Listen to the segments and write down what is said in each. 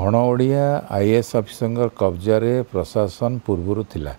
ଅଣଓଡ଼ିଆ ଆଇଏଏସ୍ ଅଫିସରଙ୍କ କବ୍ଜାରେ ପ୍ରଶାସନ ପୂର୍ବରୁ ଥିଲା।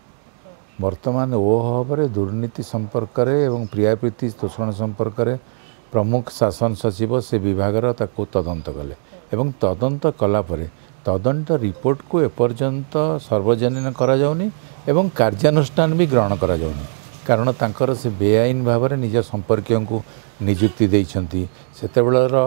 ବର୍ତ୍ତମାନ ଓ ଭାବରେ ଦୁର୍ନୀତି ସମ୍ପର୍କରେ ଏବଂ ପ୍ରିୟାପ୍ରୀତି ତୋଷଣ ସମ୍ପର୍କରେ ପ୍ରମୁଖ ଶାସନ ସଚିବ ସେ ବିଭାଗର ତାକୁ ତଦନ୍ତ କଲେ ଏବଂ ତଦନ୍ତ କଲା ପରେ ତଦନ୍ତ ରିପୋର୍ଟକୁ ଏପର୍ଯ୍ୟନ୍ତ ସର୍ବଜନୀନ କରାଯାଉନି ଏବଂ କାର୍ଯ୍ୟାନୁଷ୍ଠାନ ବି ଗ୍ରହଣ କରାଯାଉନି। କାରଣ ତାଙ୍କର ସେ ବେଆଇନ ଭାବରେ ନିଜ ସମ୍ପର୍କୀୟଙ୍କୁ ନିଯୁକ୍ତି ଦେଇଛନ୍ତି। ସେତେବେଳର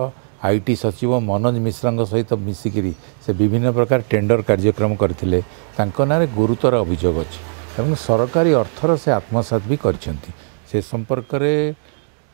ଆଇ ଟି ସଚିବ ମନୋଜ ମିଶ୍ରଙ୍କ ସହିତ ମିଶିକିରି ସେ ବିଭିନ୍ନ ପ୍ରକାର ଟେଣ୍ଡର କାର୍ଯ୍ୟକ୍ରମ କରିଥିଲେ। ତାଙ୍କ ନାଁରେ ଗୁରୁତର ଅଭିଯୋଗ ଅଛି ଏବଂ ସରକାରୀ ଅର୍ଥର ସେ ଆତ୍ମସାତ ବି କରିଛନ୍ତି। ସେ ସମ୍ପର୍କରେ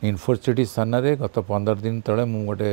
ଇନଫୋସିଟି ଥାନାରେ ଗତ ପନ୍ଦର ଦିନ ତଳେ ମୁଁ ଗୋଟେ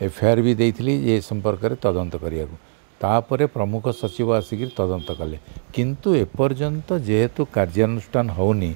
ଏଫଆଇଆର୍ ବି ଦେଇଥିଲି ଏ ସମ୍ପର୍କରେ ତଦନ୍ତ କରିବାକୁ। ତାପରେ ପ୍ରମୁଖ ସଚିବ ଆସିକିରି ତଦନ୍ତ କଲେ। କିନ୍ତୁ ଏପର୍ଯ୍ୟନ୍ତ ଯେହେତୁ କାର୍ଯ୍ୟାନୁଷ୍ଠାନ ହେଉନି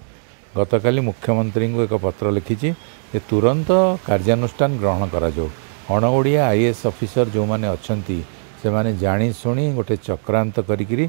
ଗତକାଲି ମୁଖ୍ୟମନ୍ତ୍ରୀଙ୍କୁ ଏକ ପତ୍ର ଲେଖିଛି ଯେ ତୁରନ୍ତ କାର୍ଯ୍ୟାନୁଷ୍ଠାନ ଗ୍ରହଣ କରାଯାଉ। ଅଣଓଡ଼ିଆ ଆଇଏଏସ୍ ଅଫିସର ଯେଉଁମାନେ ଅଛନ୍ତି ସେମାନେ ଜାଣିଶୁଣି ଗୋଟେ ଚକ୍ରାନ୍ତ କରିକିରି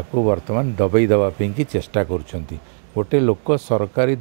ଆକୁ ବର୍ତ୍ତମାନ ଦବେଇ ଦେବା ପାଇଁକି ଚେଷ୍ଟା କରୁଛନ୍ତି। ଗୋଟେ ଲୋକ ସରକାରୀ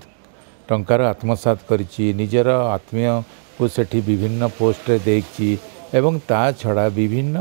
ଟଙ୍କାର ଆତ୍ମସାତ କରିଛି ନିଜର ଆତ୍ମୀୟକୁ ସେଠି ବିଭିନ୍ନ ପୋଷ୍ଟରେ ଦେଇଛି ଏବଂ ତା ଛଡ଼ା ବିଭିନ୍ନ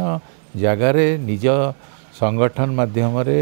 ଜାଗାରେ ନିଜ ସଂଗଠନ ମାଧ୍ୟମରେ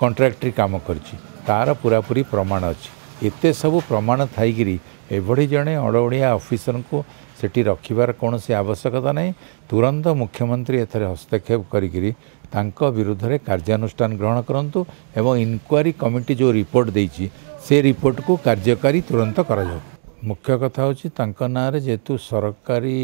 କଣ୍ଟ୍ରାକ୍ଟରି କାମ କରିଛି। ତା'ର ପୁରାପୁରି ପ୍ରମାଣ ଅଛି। ଏତେ ସବୁ ପ୍ରମାଣ ଥାଇକିରି ଏଭଳି ଜଣେ ଅଣଓଡ଼ିଆ ଅଫିସରଙ୍କୁ ସେଠି ରଖିବାର କୌଣସି ଆବଶ୍ୟକତା ନାହିଁ ତୁରନ୍ତ ମୁଖ୍ୟମନ୍ତ୍ରୀ ଏଥିରେ ହସ୍ତକ୍ଷେପ କରିକିରି ତାଙ୍କ ବିରୁଦ୍ଧରେ କାର୍ଯ୍ୟାନୁଷ୍ଠାନ ଗ୍ରହଣ କରନ୍ତୁ ଏବଂ ଇନକ୍ୱାରି କମିଟି ଯେଉଁ ରିପୋର୍ଟ ଦେଇଛି ସେ ରିପୋର୍ଟକୁ କାର୍ଯ୍ୟକାରୀ ତୁରନ୍ତ କରାଯାଉ। ମୁଖ୍ୟ କଥା ହେଉଛି ତାଙ୍କ ନାଁରେ ଯେହେତୁ ସରକାରୀ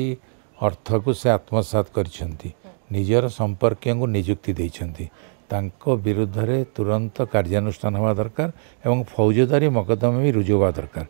ଅର୍ଥକୁ ସେ ଆତ୍ମସାତ କରିଛନ୍ତି ନିଜର ସମ୍ପର୍କୀୟଙ୍କୁ ନିଯୁକ୍ତି ଦେଇଛନ୍ତି। ତାଙ୍କ ବିରୁଦ୍ଧରେ ତୁରନ୍ତ କାର୍ଯ୍ୟାନୁଷ୍ଠାନ ହେବା ଦରକାର ଏବଂ ଫୌଜଦାରୀ ମକଦ୍ଦମା ବି ରୁଜୁ ହେବା ଦରକାର।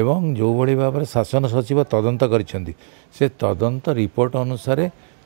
ଏବଂ ଯେଉଁଭଳି ଭାବରେ ଶାସନ ସଚିବ ତଦନ୍ତ କରିଛନ୍ତି ସେ ତଦନ୍ତ ରିପୋର୍ଟ ଅନୁସାରେ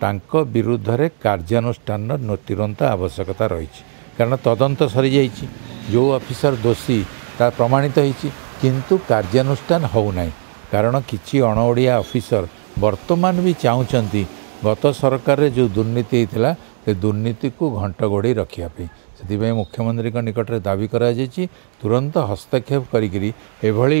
ତାଙ୍କ ବିରୁଦ୍ଧରେ କାର୍ଯ୍ୟାନୁଷ୍ଠାନର ତୁରନ୍ତ ଆବଶ୍ୟକତା ରହିଛି। କାରଣ ତଦନ୍ତ ସରିଯାଇଛି ଯେଉଁ ଅଫିସର ଦୋଷୀ ତା ପ୍ରମାଣିତ ହୋଇଛି କିନ୍ତୁ କାର୍ଯ୍ୟାନୁଷ୍ଠାନ ହେଉନାହିଁ। କାରଣ କିଛି ଅଣଓଡ଼ିଆ ଅଫିସର ବର୍ତ୍ତମାନ ବି ଚାହୁଁଛନ୍ତି ଗତ ସରକାରରେ ଯେଉଁ ଦୁର୍ନୀତି ହେଇଥିଲା ସେ ଦୁର୍ନୀତିକୁ ଘଣ୍ଟ ଘୋଡ଼େଇ ରଖିବା ପାଇଁ। ସେଥିପାଇଁ ମୁଖ୍ୟମନ୍ତ୍ରୀଙ୍କ ନିକଟରେ ଦାବି କରାଯାଇଛି ତୁରନ୍ତ ହସ୍ତକ୍ଷେପ କରିକିରି ଏଭଳି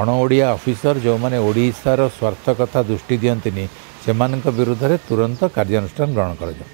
ଅଣଓଡ଼ିଆ ଅଫିସର ଯେଉଁମାନେ ଓଡ଼ିଶାର ସ୍ୱାର୍ଥ କଥା ଦୃଷ୍ଟି ଦିଅନ୍ତିନି ସେମାନଙ୍କ ବିରୁଦ୍ଧରେ ତୁରନ୍ତ କାର୍ଯ୍ୟାନୁଷ୍ଠାନ ଗ୍ରହଣ କରାଯାଉ।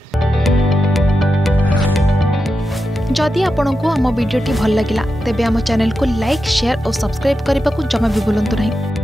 ଯଦି ଆପଣଙ୍କୁ ଆମ ଭିଡ଼ିଓଟି ଭଲ ଲାଗିଲା ତେବେ ଆମ ଚ୍ୟାନେଲକୁ ଲାଇକ୍ ସେୟାର ଓ ସବସ୍କ୍ରାଇବ୍ କରିବାକୁ ଜମା ବି ଭୁଲନ୍ତୁ ନାହିଁ।